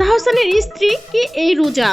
তাহসানের স্ত্রী কি এই রোজা?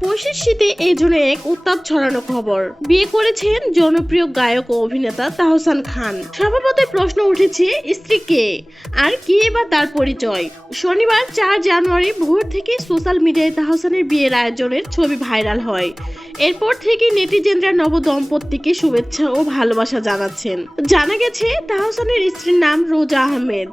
পৈশের শীতে এই জন্য এক উত্তাপ ছড়ানো খবর। বিয়ে করেছেন জনপ্রিয় গায়ক ও অভিনেতা তাহসান খান। স্বভাবতই প্রশ্ন উঠেছে, স্ত্রী কে? আর কে বা তার পরিচয়? শনিবার চার জানুয়ারি ভোর থেকে সোশ্যাল মিডিয়ায় তাহসানের বিয়ের আয়োজনের ছবি ভাইরাল হয়। এরপর থেকে নেটিজেনরা নব দম্পতিকে শুভেচ্ছা ও ভালোবাসা জানাচ্ছেন। জানা গেছে, তাহসানের স্ত্রীর নাম রোজা আহমেদ।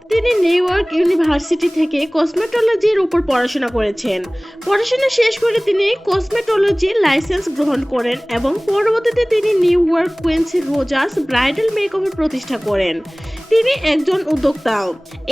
তিনি নিউ ইয়র্ক ইউনিভার্সিটি থেকে কসমেটোলজির উপর পড়াশোনা করেছেন। পড়াশোনা শেষ করে তিনি কসমেটোলজি লাইসেন্স গ্রহণ করেন এবং পরবর্তীতে তিনি New York Quincy Rogers bridal মেকআপের প্রতিষ্ঠা করেন। তিনি একজন উদ্যোক্তাও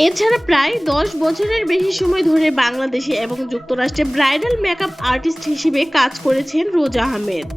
এছাড়া প্রায় দশ বছরের বেশি সময় ধরে বাংলাদেশে এবং যুক্তরাষ্ট্রে ব্রাইডাল মেকআপ আর্টিস্ট হিসেবে কাজ করেছেন রোজা আহমেদ।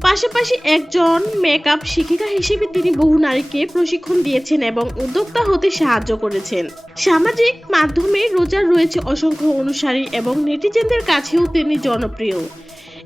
পাশাপাশি একজন মেকআপ শিক্ষিকা হিসেবে তিনি বহু নারীকে প্রশিক্ষণ দিয়েছেন এবং উদ্যোক্তা হতে সাহায্য করেছেন। সামাজিক মাধ্যমে রোজার রয়েছে অসংখ্য অনুসারী এবং নেটিজেনদের কাছেও তিনি জনপ্রিয়।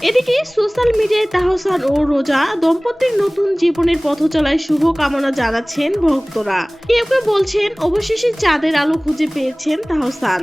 এদিকে সোশ্যাল মিডিয়ায় তাহসান ও রোজা দম্পতির নতুন জীবনের পথ চলায় শুভ কামনা জানাচ্ছেন ভক্তরা। কেউ কেউ বলছেন, অবশেষে চাঁদের আলো খুঁজে পেয়েছেন তাহসান।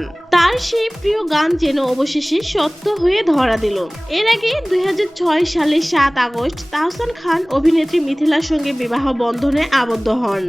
তার সেই প্রিয় গান যেন অবশেষে সত্য হয়ে ধরা দিল। এর আগে দুই হাজার ছয় সালে সাত আগস্ট তাহসান খান অভিনেত্রী মিথিলার সঙ্গে বিবাহ বন্ধনে আবদ্ধ হন।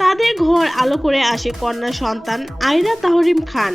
তাদের ঘর আলো করে আসে কন্যা সন্তান আয়রা তাহরিম খান।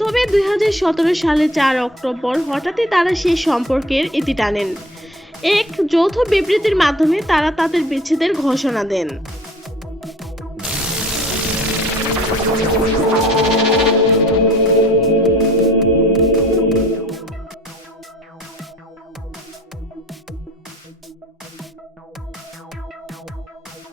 তবে দুই হাজার সতেরো সালে চার অক্টোবর হঠাৎই তারা সেই সম্পর্কের ইতি টানেন। এক যৌথ বিবৃতির মাধ্যমে তারা তাদের বিচ্ছেদের ঘোষণা দেন।